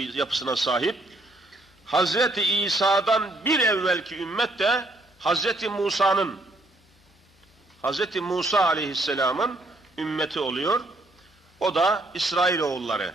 yapı, yapısına sahip. Hazreti İsa'dan bir evvelki ümmet de Hazreti Musa'nın Hazreti Musa aleyhisselamın ümmeti oluyor. O da İsrailoğulları.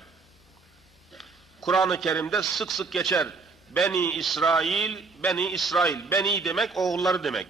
Kur'an-ı Kerim'de sık sık geçer. Beni İsrail, Beni İsrail. Beni demek oğulları demek.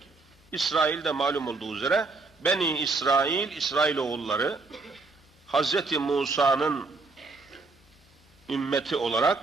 İsrail de malum olduğu üzere Beni İsrail, İsrail oğulları Hazreti Musa'nın ümmeti olarak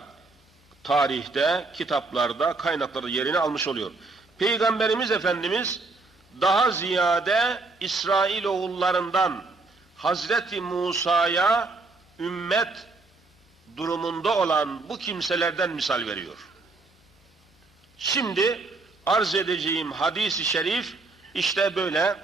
tarihte, kitaplarda, kaynaklarda yerini almış oluyor. Peygamberimiz Efendimiz daha ziyade İsrail oğullarından Hazreti Musa'ya ümmet durumunda olan bu kimselerden misal veriyor. Şimdi arz edeceğim hadis-i şerif işte böyle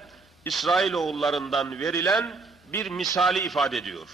İsrail oğullarından verilen bir misali ifade ediyor.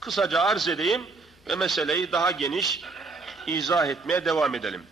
Kısaca arz edeyim ve meseleyi daha geniş izah etmeye devam edelim.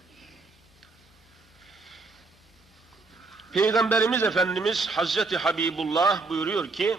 Peygamberimiz Efendimiz Hazreti Habibullah buyuruyor ki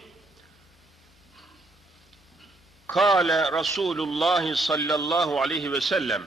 Kale Resulullah sallallahu aleyhi ve sellem.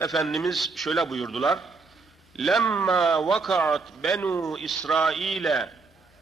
Efendimiz şöyle buyurdular Lemma vakaat benu İsrail'e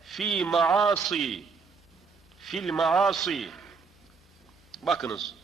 fi maasi fil maasi bakınız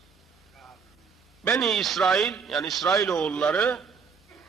Beni İsrail yani İsrail oğulları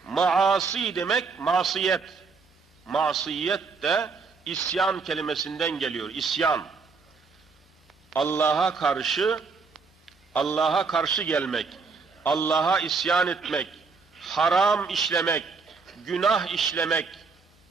maasi demek masiyet. Masiyet de isyan kelimesinden geliyor isyan. Allah'a karşı Allah'a karşı gelmek Allah'a isyan etmek haram işlemek günah işlemek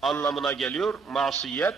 anlamına geliyor masiyet.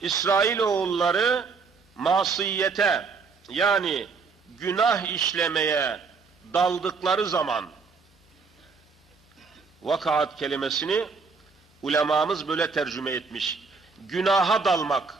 İsrail oğulları masiyete yani günah işlemeye daldıkları zaman vakaat kelimesini ulemamız böyle tercüme etmiş. Günaha dalmak,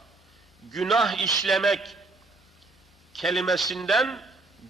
günah işlemek kelimesinden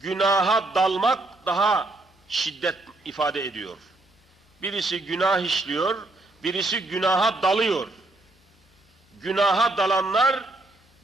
günaha dalmak daha şiddet ifade ediyor. Birisi günah işliyor, birisi günaha dalıyor. Günaha dalanlar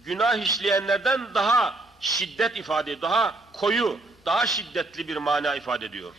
günah işleyenlerden daha şiddet ifade daha koyu, daha şiddetli bir mana ifade ediyor.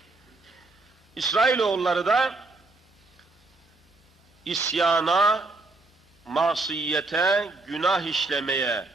İsrailoğulları da isyana, masiyete, günah işlemeye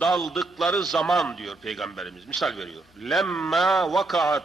daldıkları zaman diyor Peygamberimiz. Misal veriyor. Lemma vakaat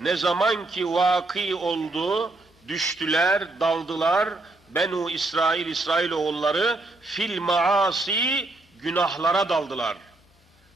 ne zaman ki vaki oldu, düştüler, daldılar, Benu İsrail, İsrail oğulları fil maasi günahlara daldılar.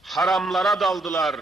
Haramlara daldılar.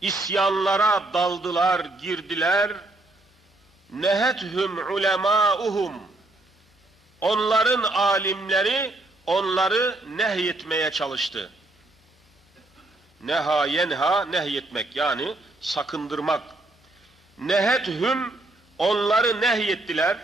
İsyanlara daldılar, girdiler. Nehethum ulemauhum Onların alimleri onları nehyetmeye çalıştı. Neha yenha nehyetmek yani sakındırmak. Nehethum onları nehyettiler.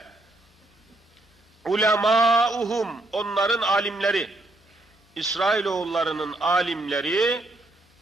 Ulemauhum onların alimleri. İsrailoğullarının alimleri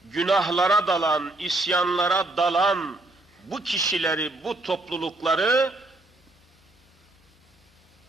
günahlara dalan, isyanlara dalan bu kişileri, bu toplulukları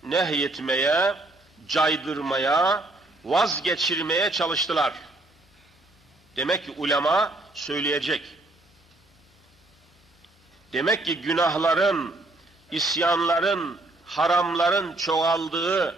nehyetmeye, caydırmaya, vazgeçirmeye çalıştılar. Demek ki ulema söyleyecek. Demek ki günahların, isyanların, haramların çoğaldığı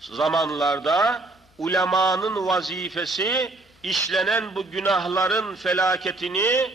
zamanlarda ulemanın vazifesi işlenen bu günahların felaketini,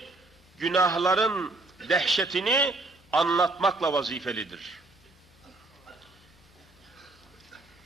günahların dehşetini anlatmakla vazifelidir.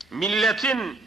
Milletin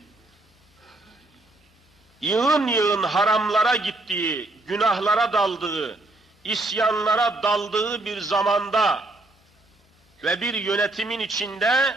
yığın yığın haramlara gittiği, günahlara daldığı, isyanlara daldığı bir zamanda ve bir yönetimin içinde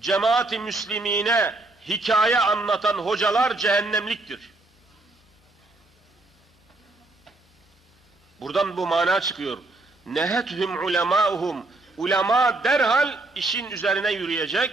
cemaati müslimine hikaye anlatan hocalar cehennemliktir. Buradan bu mana çıkıyor. Nehethum ulemauhum. Ulema derhal işin üzerine yürüyecek.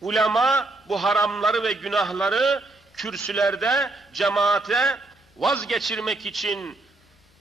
Ulema bu haramları ve günahları kürsülerde cemaate vazgeçirmek için,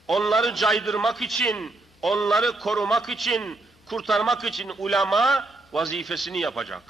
onları caydırmak için, onları korumak için, kurtarmak için ulema vazifesini yapacak.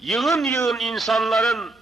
Yığın yığın insanların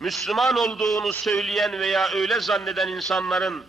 Müslüman olduğunu söyleyen veya öyle zanneden insanların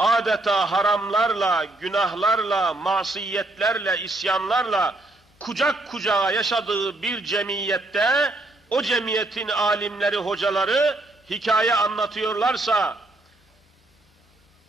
adeta haramlarla, günahlarla, masiyetlerle, isyanlarla kucak kucağa yaşadığı bir cemiyette o cemiyetin alimleri, hocaları hikaye anlatıyorlarsa,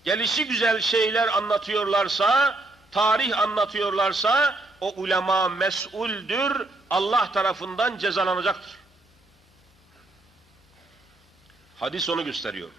gelişi güzel şeyler anlatıyorlarsa, tarih anlatıyorlarsa o ulema mesuldür, Allah tarafından cezalanacaktır. Hadis onu gösteriyor.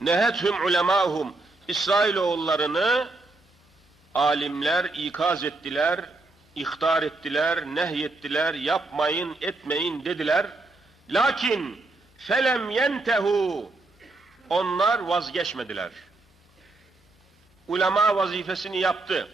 Nehethum ulemahum İsrailoğullarını alimler ikaz ettiler, ihtar ettiler, nehyettiler, yapmayın, etmeyin dediler. Lakin felem yentehu onlar vazgeçmediler. Ulema vazifesini yaptı.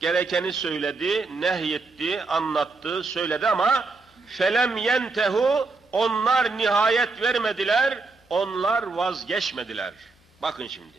Gerekeni söyledi, nehyetti, anlattı, söyledi ama felem yentehu onlar nihayet vermediler, onlar vazgeçmediler. Bakın şimdi.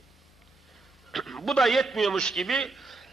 Bu da yetmiyormuş gibi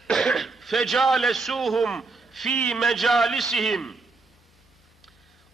fecalesuhum fi mecalisihim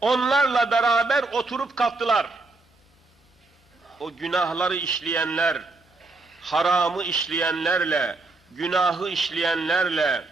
onlarla beraber oturup kalktılar. O günahları işleyenler, haramı işleyenlerle, günahı işleyenlerle,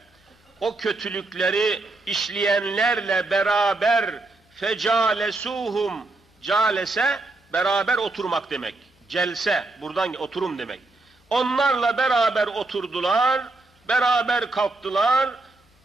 o kötülükleri işleyenlerle beraber fecalesuhum calese beraber oturmak demek. Celse buradan oturum demek. Onlarla beraber oturdular, beraber kalktılar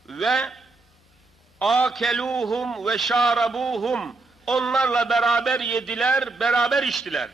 ve akeluhum ve şarabuhum onlarla beraber yediler, beraber içtiler.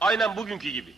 Aynen bugünkü gibi.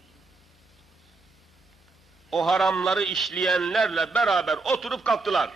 O haramları işleyenlerle beraber oturup kalktılar.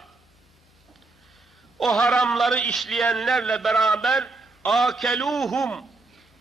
O haramları işleyenlerle beraber akeluhum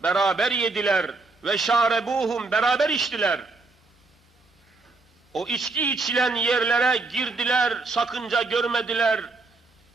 beraber yediler ve şarebuhum beraber içtiler. O içki içilen yerlere girdiler, sakınca görmediler.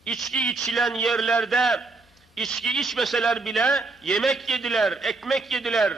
İçki içilen yerlerde içki içmeseler bile yemek yediler, ekmek yediler.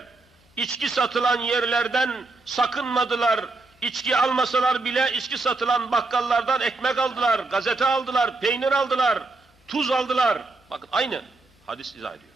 İçki satılan yerlerden sakınmadılar. İçki almasalar bile içki satılan bakkallardan ekmek aldılar, gazete aldılar, peynir aldılar, tuz aldılar. Bakın aynı hadis izah ediyor.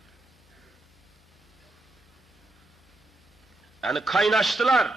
Yani kaynaştılar,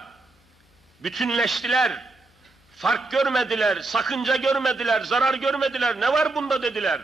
bütünleştiler, fark görmediler, sakınca görmediler, zarar görmediler, ne var bunda dediler.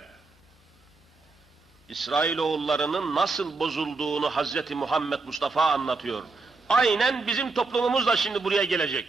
İsrailoğullarının nasıl bozulduğunu Hazreti Muhammed Mustafa anlatıyor. Aynen bizim toplumumuz da şimdi buraya gelecek.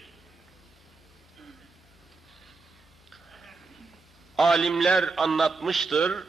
Alimler anlatmıştır,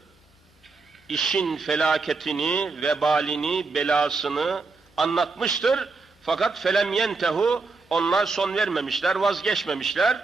işin felaketini, vebalini, belasını anlatmıştır. Fakat felem yentehu onlar son vermemişler, vazgeçmemişler.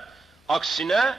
Aksine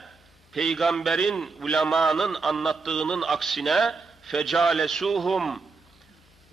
peygamberin, ulemanın anlattığının aksine fecalesuhum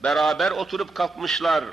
beraber oturup kalkmışlar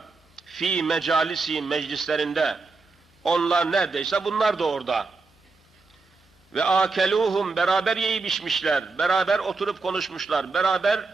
fi mecalisi meclislerinde. Onlar neredeyse bunlar da orada. Ve akeluhum beraber yiyip içmişler, beraber oturup konuşmuşlar, beraber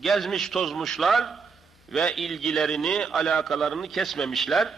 gezmiş tozmuşlar ve ilgilerini, alakalarını kesmemişler.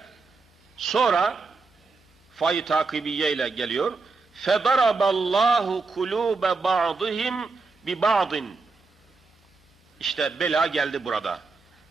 Sonra fay takibiye ile geliyor. Fedaraballahu kulube ba'dihim bi ba'din. İşte bela geldi burada.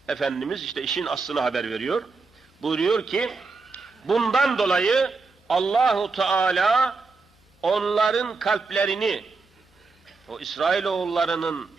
Efendimiz işte işin aslını haber veriyor. Buyuruyor ki bundan dolayı Allahu Teala onların kalplerini o İsrailoğullarının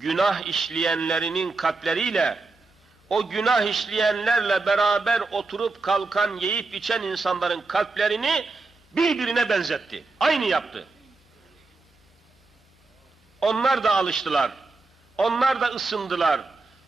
günah işleyenlerinin kalpleriyle o günah işleyenlerle beraber oturup kalkan, yiyip içen insanların kalplerini birbirine benzetti. Aynı yaptı. Onlar da alıştılar. Onlar da ısındılar.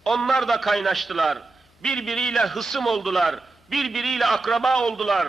Onlar da kaynaştılar. Birbiriyle hısım oldular. Birbiriyle akraba oldular.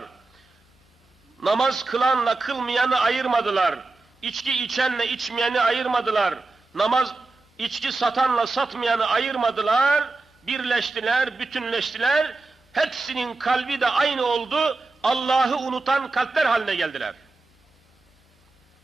Namaz kılanla kılmayanı ayırmadılar. İçki içenle içmeyeni ayırmadılar. Namaz içki satanla satmayanı ayırmadılar. Birleştiler, bütünleştiler. Hepsinin kalbi de aynı oldu. Allah'ı unutan kalpler haline geldiler.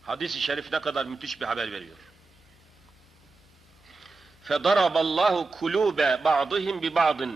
Hadis-i şerif ne kadar müthiş bir haber veriyor. فَضَرَبَ اللّٰهُ كُلُوبَ بَعْضِهِمْ بِبَعْضٍ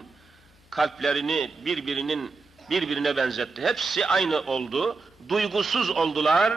Kalplerini birbirinin birbirine benzetti. Hepsi aynı oldu. Duygusuz oldular,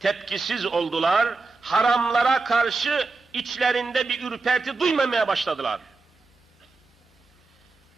tepkisiz oldular. Haramlara karşı içlerinde bir ürperti duymamaya başladılar.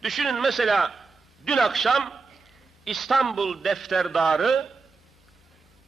Düşünün mesela dün akşam İstanbul defterdarı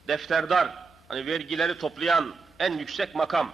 defterdar hani vergileri toplayan en yüksek makam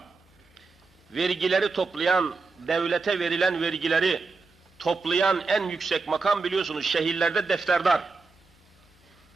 vergileri toplayan devlete verilen vergileri toplayan en yüksek makam biliyorsunuz şehirlerde defterdar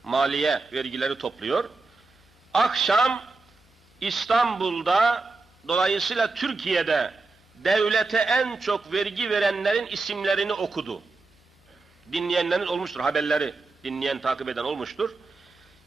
maliye vergileri topluyor. Akşam İstanbul'da dolayısıyla Türkiye'de devlete en çok vergi verenlerin isimlerini okudu. Dinleyenlerin olmuştur haberleri dinleyen takip eden olmuştur.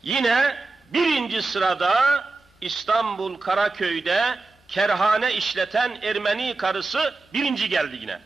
Yine birinci sırada İstanbul Karaköy'de kerhane işleten Ermeni karısı birinci geldi yine.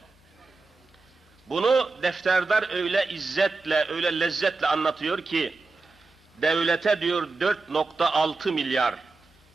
Bunu defterdar öyle izzetle, öyle lezzetle anlatıyor ki devlete diyor 4.6 milyar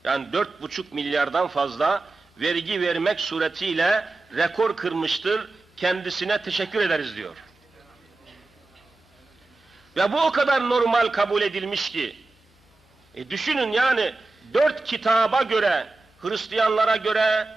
yani 4.5 milyardan fazla vergi vermek suretiyle rekor kırmıştır. Kendisine teşekkür ederiz diyor. Ve bu o kadar normal kabul edilmiş ki e düşünün yani dört kitaba göre Hristiyanlara göre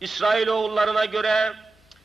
İsrailoğullarına göre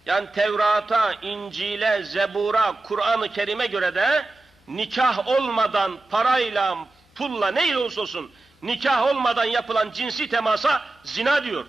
yani Tevrat'a, İncil'e, Zebur'a, Kur'an-ı Kerim'e göre de nikah olmadan parayla, pulla ne olursa olsun nikah olmadan yapılan cinsi temasa zina diyor.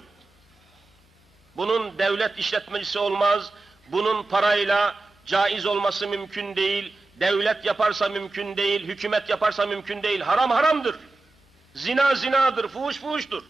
Bunun devlet işletmecisi olmaz, bunun parayla caiz olması mümkün değil, devlet yaparsa mümkün değil, hükümet yaparsa mümkün değil, haram haramdır. Zina zinadır, fuhuş fuhuştur.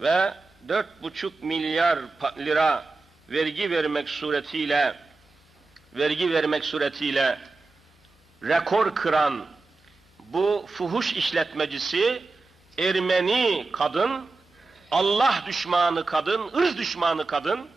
Ve dört buçuk milyar lira vergi vermek suretiyle vergi vermek suretiyle rekor kıran bu fuhuş işletmecisi Ermeni kadın, Allah düşmanı kadın, ırz düşmanı kadın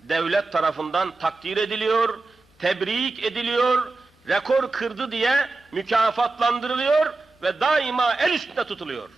devlet tarafından takdir ediliyor, tebrik ediliyor, rekor kırdı diye mükafatlandırılıyor ve daima el üstünde tutuluyor.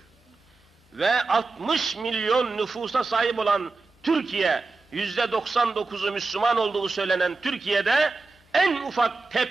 Ve 60 milyon nüfusa sahip olan Türkiye, yüzde 99'u Müslüman olduğu söylenen Türkiye'de en ufak tep